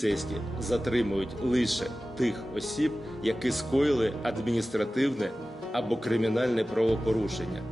Поліцейські затримують лише тих осіб, які скоїли адміністративне або кримінальне правопорушення,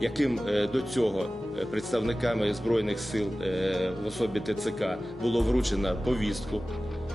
яким е, до цього е, представниками збройних сил е, в особі ТЦК було вручено повістку,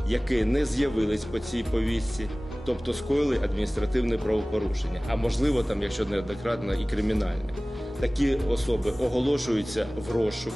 які не з'явились по цій повістці, тобто скоїли адміністративне правопорушення, а можливо там, якщо неоднократно, і кримінальне. Такі особи оголошуються в розшук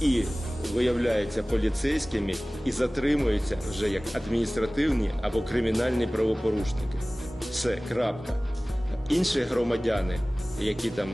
і виявляються поліцейськими і затримуються вже як адміністративні або кримінальні правопорушники. Все, крапка. Інші громадяни, які там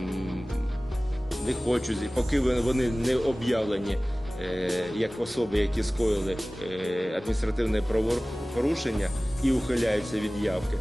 не хочуть, поки вони- вони не об'явлені е, як особи, які скоїли е, адміністративне правопорушення і ухиляються від явки,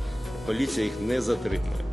поліція їх не затримує.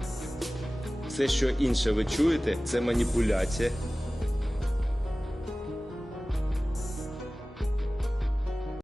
Все, що інше ви чуєте, це маніпуляція